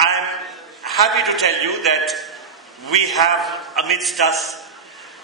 I'm happy to tell you that we have amidst us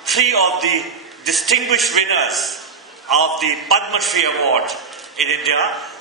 three of the distinguished winners of the Padma Shri Award in India.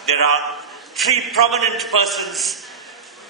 There are three prominent persons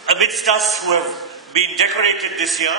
amidst us who have been decorated this year.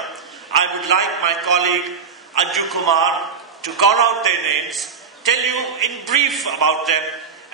I would like my colleague Anju Kumar to call out their names, tell you in brief about them,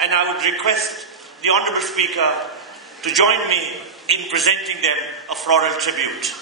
and I would request the Honorable Speaker to join me in presenting them a floral tribute.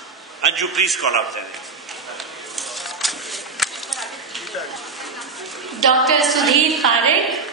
And you please call their names. Dr. Sudhir Parikh.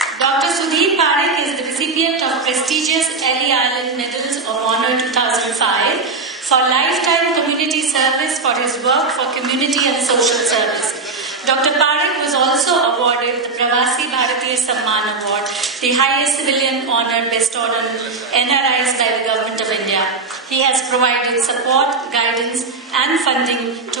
Dr. Sudhir Parikh is the recipient of prestigious Ellis Island Medals of Honor 2005 for lifetime community service for his work for community and social service. Dr. Parikh was also awarded the Pravasi Bharatiya Samman Award, the highest civilian honor bestowed on NRIs by the Government of India. He has provided support, guidance, and funding to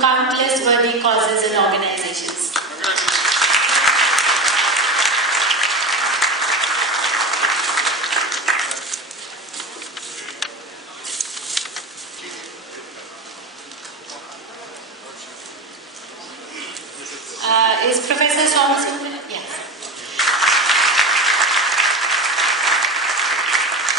countless worthy causes and organizations. Uh, is Professor Somasundaram? Yes.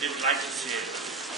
They'd like to say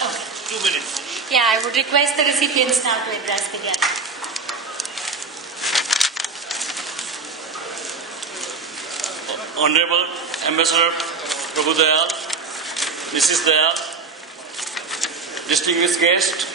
Okay. two minutes. Yeah, I would request the recipients now to address the gathering. Honorable Ambassador Prabhu Dayal, Mrs. Dayal, distinguished guests,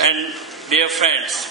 and dear friends.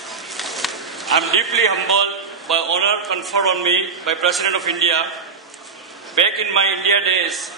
I'm deeply humbled by honor conferred on me by President of India. Back in my India days,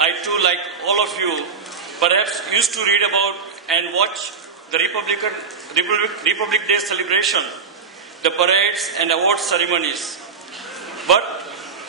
I too, like all of you, perhaps used to read about and watch the Republican, Republic, Republic Day celebration, the parades and award ceremonies. But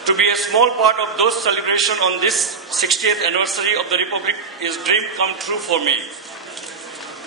to be a small part of those celebrations on this 60th anniversary of the Republic is dream come true for me.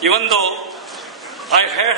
Even though I had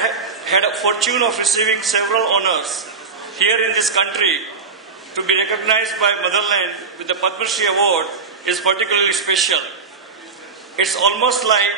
had a fortune of receiving several honors here in this country, to be recognized by Motherland with the Padma Shri Award is particularly special. It's almost like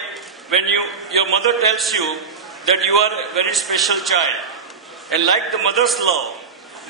when you, your mother tells you that you are a very special child. And like the mother's love,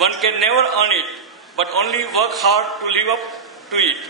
one can never earn it, but only work hard to live up to it.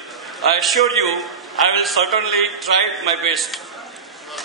I assure you, I will certainly try my best.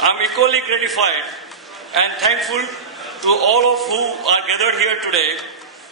I'm equally gratified and thankful to all of who are gathered here today,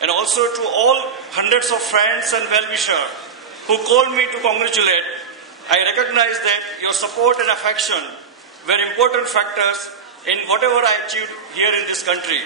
and also to all hundreds of friends and well-wishers who called me to congratulate. I recognize that your support and affection were important factors in whatever I achieved here in this country.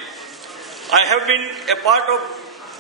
I have been a part of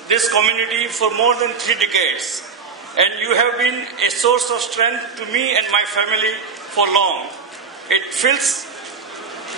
this community for more than three decades, and you have been a source of strength to me and my family for long. It feels,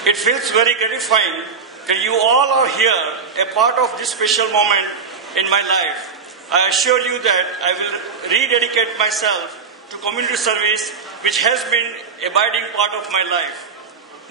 it feels very gratifying that you all are here, a part of this special moment in my life. I assure you that I will rededicate myself to community service, which has been a abiding part of my life.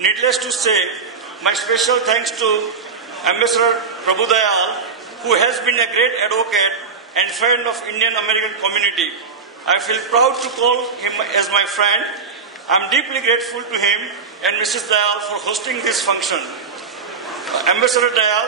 Needless to say, my special thanks to Ambassador Prabhu Dayal, who has been a great advocate and friend of Indian American community. I feel proud to call him as my friend. I'm deeply grateful to him and Mrs. Dayal for hosting this function. Ambassador Dayal,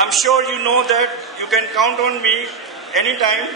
I'm sure you know that you can count on me anytime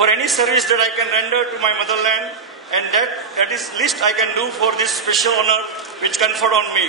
for any service that I can render to my motherland, and that, that is least I can do for this special honor which conferred on me.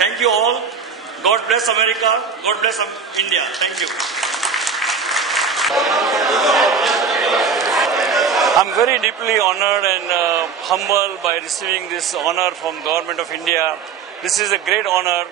Thank you all. God bless America. God bless India. Thank you. I'm very deeply honored and uh, humbled by receiving this honor from Government of India. This is a great honor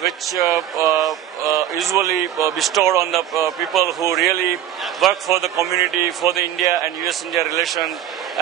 which uh, uh, uh usually bestowed on the uh, people who really work for the community, for the India and US-India relation.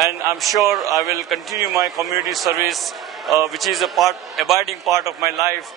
And I'm sure I will continue my community service, uh, which is a part, abiding part of my life,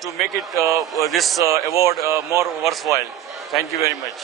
to make it this award more worthwhile. Thank you very much.